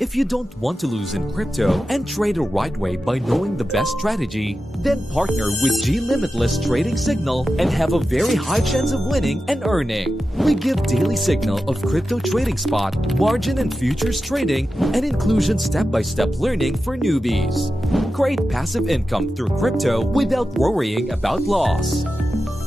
If you don't want to lose in crypto and trade the right way by knowing the best strategy, then partner with G Limitless Trading Signal and have a very high chance of winning and earning. We give daily signal of crypto trading spot, margin and futures trading, and inclusion step-by-step learning for newbies. Create passive income through crypto without worrying about loss.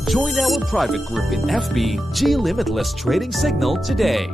Join our private group in FB G Limitless Trading Signal today.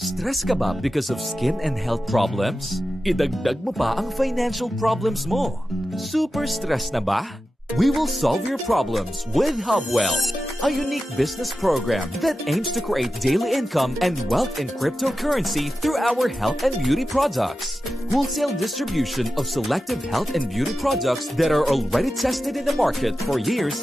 Stress ka ba because of skin and health problems? Idagdag mo pa ang financial problems mo. Super stress na ba? We will solve your problems with Habwealth, a unique business program that aims to create daily income and wealth in cryptocurrency through our health and beauty products. Wholesale distribution of selective health and beauty products that are already tested in the market for years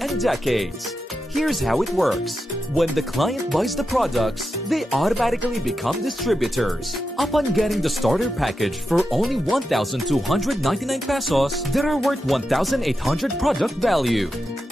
and decades. Here's how it works. When the client buys the products, they automatically become distributors. Upon getting the starter package for only 1,299 pesos, that are worth 1,800 product value.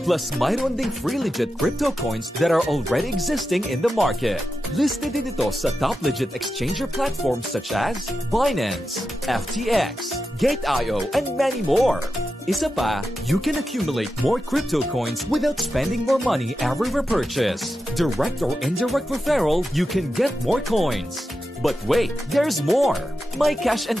Plus, mayroon free legit crypto coins that are already existing in the market. Listed din ito sa top legit exchanger platforms such as Binance, FTX, Gate.io, and many more. Isa pa, you can accumulate more crypto coins without spending more money every repurchase. Direct or indirect referral, you can get more coins. But wait, there's more! My cash and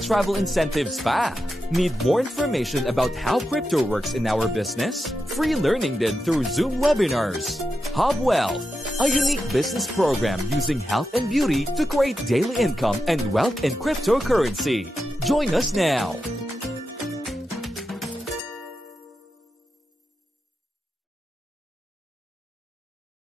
travel incentives pa! Need more information about how crypto works in our business? Free learning din through Zoom webinars. Habwealth, a unique business program using health and beauty to create daily income and wealth in cryptocurrency. Join us now!